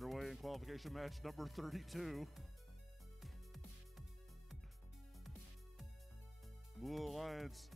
Underway in qualification match number 32. Blue Alliance,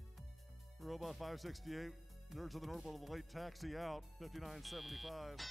Robot 568, Nerds of the North of the Late Taxi out, 59.75.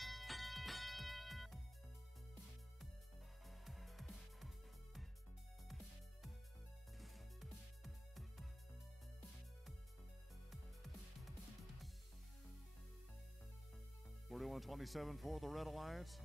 Forty-one twenty-seven for the Red Alliance.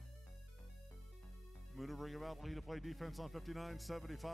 Maneuvering about lead to play defense on 59.75.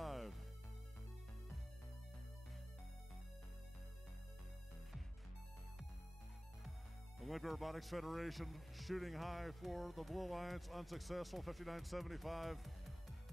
Olympia Robotics Federation shooting high for the Blue Alliance, unsuccessful, 59.75,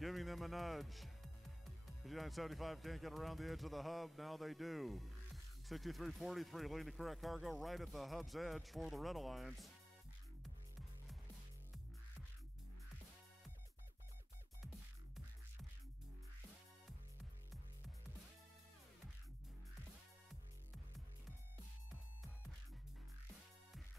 giving them a nudge. 59.75 can't get around the edge of the hub, now they do. 63.43 leading to correct cargo right at the hub's edge for the Red Alliance.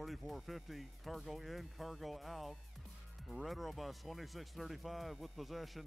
Forty-four fifty, cargo in, cargo out. Bus twenty-six thirty-five with possession.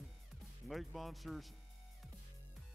Lake Monsters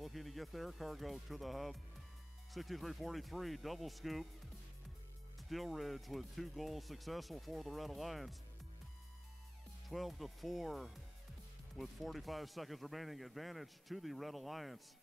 looking to get their cargo to the hub. Sixty-three forty-three, double scoop. Steel Ridge with two goals successful for the Red Alliance. Twelve to four with forty-five seconds remaining. Advantage to the Red Alliance.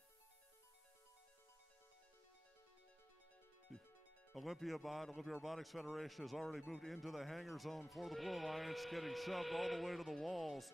Olympia Bot, Olympia Robotics Federation has already moved into the hangar zone for the Blue Alliance, getting shoved all the way to the walls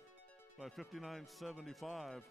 by 59.75.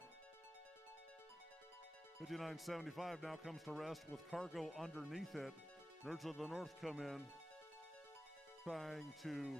59.75 now comes to rest with cargo underneath it. Nerds of the North come in, trying to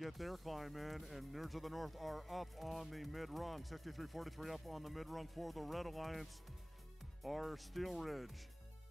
get their climb in, and Nerds of the North are up on the mid rung. 63.43 up on the mid rung for the Red Alliance are Steel Ridge.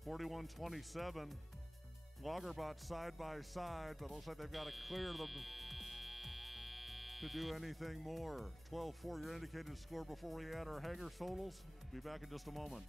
41-27. Loggerbot side by side, but looks like they've got to clear them to do anything more. 12-4, your indicated score before we add our hangar totals. Be back in just a moment.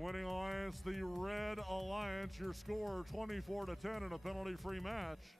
Winning Alliance, the Red Alliance. Your score 24 to 10 in a penalty free match.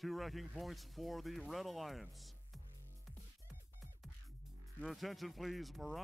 Two wrecking points for the Red Alliance. Your attention, please, Miranda.